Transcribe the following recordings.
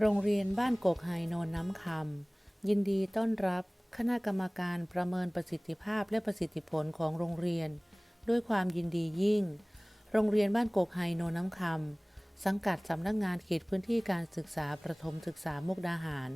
โรงเรียนบ้านกกไฮโนนน้ำคำยินดีต้อนรับคณะกรรมการประเมินประสิทธิภาพและประสิทธิผลของโรงเรียน ด้วยความยินดียิ่ง โรงเรียนบ้านกกไฮโนนน้ำคำสังกัดสำนักงานเขตพื้นที่การศึกษาประถมศึกษามุกดาหาร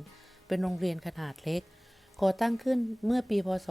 เป็นโรงเรียนขนาดเล็กก่อตั้งขึ้นเมื่อปีพศ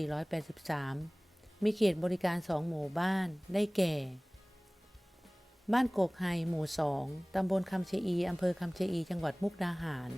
2483 มีเขตบริการ2หมู่บ้านได้แก่ บ้านกกไฮหมู่2ตำบลคำเชอีอำเภอคำเชอีจังหวัดมุกดาหาร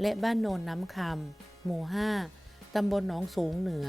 และบ้านโนนน้ำคำหมู่5ตำบลหนองสูงเหนือ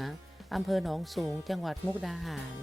อำเภอหนองสูง จังหวัดมุกดาหาร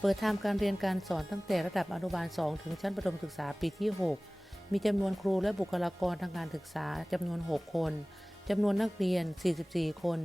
เปิดทำการเรียนการสอนตั้งแต่ระดับอนุบาล 2 ถึงชั้นประถมศึกษาปีที่ 6 มีจำนวนครูและบุคลากรทางการศึกษาจำนวน 6 คนจำนวนนักเรียน 44 คน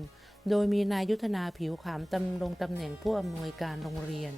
โดยมีนายยุทธนาผิวขำดำรงตำแหน่งผู้อำนวยการโรงเรียน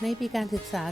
ในปีการศึกษา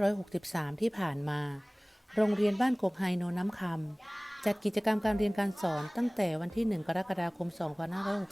2563 ที่ผ่านมา โรงเรียนบ้านกกไฮโนน้ำคำจัดกิจกรรมการเรียนการสอนตั้งแต่วันที่ 1 กรกฎาคม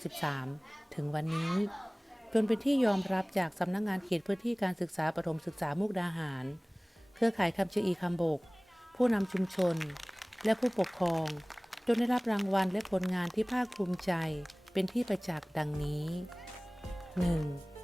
2563 ถึงวันนี้ จนเป็นที่ยอมรับจากสำนักงงานเขตพื้นที่การศึกษาประถมศึกษามุกดาหาร เครือข่ายคำเชอีคำบก ผู้นำชุมชน และผู้ปกครอง จนได้รับรางวัลและผลงานที่ภาคภูมิใจ เป็นที่ประจักษ์ดังนี้ 1.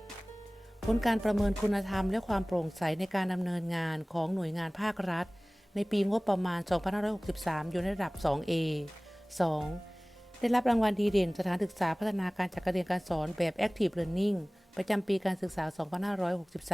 ผลการประเมินคุณธรรมและความโปร่งใสในการดำเนินงานของหน่วยงานภาครัฐ ในปีงบประมาณ 2563 อยู่ในระดับ 2A 2. ได้รับรางวัลดีเด่นสถานศึกษาพัฒนาการจัดการเรียนการสอนแบบ Active Learning ประจำปีการศึกษา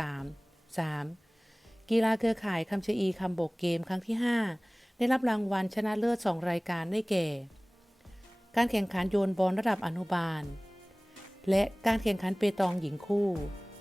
2563 3. กีฬาเครือข่ายคำเชอีคำโบกเกมครั้งที่ 5 ได้รับรางวัลชนะเลิศ 2 รายการได้แก่ การแข่งขันโยนบอลระดับอนุบาล และการแข่งขันเปตองหญิงคู่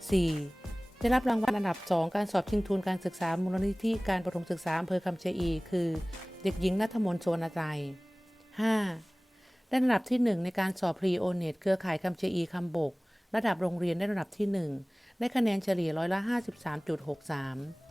4. ได้รับรางวัลอันดับ 2 การสอบชิงทุนการศึกษามูลนิธิการประถมศึกษาอำเภอคำเชอีคือ เด็กหญิงนัทมนต์โซนาใจ 5. ได้อันดับที่ 1 ในการสอบพรีโอเน็ตเครือข่ายคำเชอีคำบก ระดับโรงเรียนได้ระดับที่ 1 ได้คะแนนเฉลี่ยร้อยละ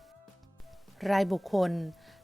53.63 รายบุคคล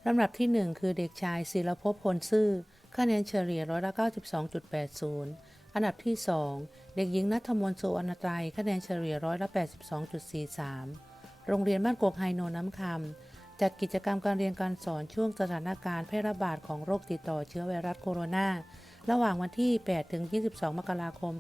ลำดับที่ 1 คือเด็กชายศิลภพพลซื่อ คะแนนเฉลี่ยร้อยละ 92.80 อันดับที่ 2 เด็กหญิงนัทมนต์สุวรรณไตรคะแนนเฉลี่ยร้อยละ82.43 โรงเรียนบ้านกกไฮโนน้ำคำจัดกิจกรรมการเรียนการสอนช่วงสถานการณ์แพร่ระบาดของโรคติดต่อเชื้อไวรัสโคโรนา ระหว่างวันที่ 8 ถึง 22 มกราคม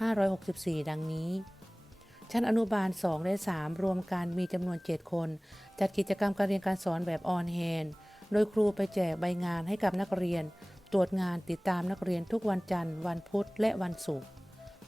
2564 ดังนี้ ชั้นอนุบาล 2 และ 3 รวมกันมีจำนวน 7 คน จัดกิจกรรมการเรียนการสอนแบบออนแฮนโดยครูไปแจกใบงานให้กับนักเรียน ตรวจงานติดตามนักเรียนทุกวันจันทร์ วันพุธและวันศุกร์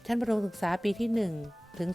ชั้นประถมศึกษาปีที่ 1 ถึง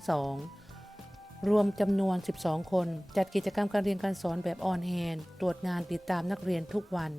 2 รวมจำนวน 12 คน จัดกิจกรรมการเรียนการสอนแบบออนแฮนตรวจงานติดตามนักเรียนทุกวัน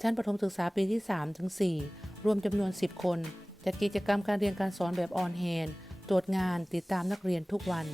ชั้นประถมศึกษาปีที่ 3 ถึง 4 รวมจำนวน 10 คน จัดกิจกรรมการเรียนการสอนแบบออนแฮนตรวจงานติดตามนักเรียนทุกวัน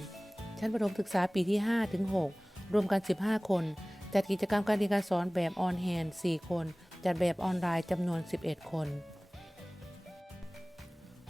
ชั้นประถมศึกษาปีที่ 5 ถึง 6 รวมกัน 15 คน จัดกิจกรรมการเรียนการสอนแบบออนแฮน4คน จัดแบบออนไลน์จำนวน 11 คน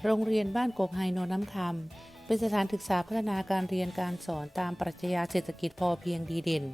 โรงเรียนบ้านกกไฮโนน้ำคำเป็นสถานศึกษาพัฒนาการเรียนการสอนตามปรัชญาเศรษฐกิจพอเพียงดีเด่น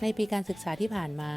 ในปีการศึกษาที่ผ่านมา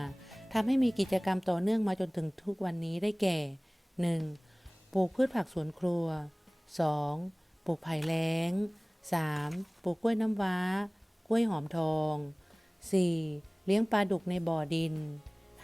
ทำให้มีกิจกรรมต่อเนื่องมาจนถึงทุกวันนี้ได้แก่ 1. ปลูกพืชผักสวนครัว 2. ปลูกไผ่แล้ง 3. ปลูกกล้วยน้ำว้า กล้วยหอมทอง 4. เลี้ยงปลาดุกในบ่อดิน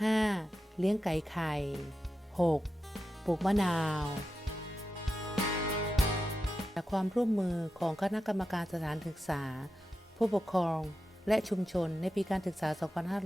5. เลี้ยงไก่ไข่ 6. ปลูกมะนาวจากความร่วมมือของคณะกรรมการสถานศึกษา ผู้ปกครองและชุมชนในปีการศึกษา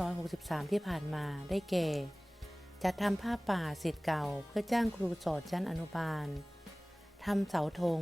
2563 ที่ผ่านมาได้แก่ จัดทำผ้าป่าสิทธิ์เก่าเพื่อจ้างครูสอนชั้นอนุบาล ทำเสาธง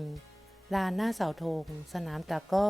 ลานหน้าเสาธง สนามตะก้อ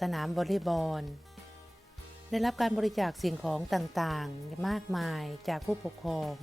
สนามวอลเลย์บอล ได้รับการบริจาคสิ่งของต่างๆ มากมายจากผู้ปกครอง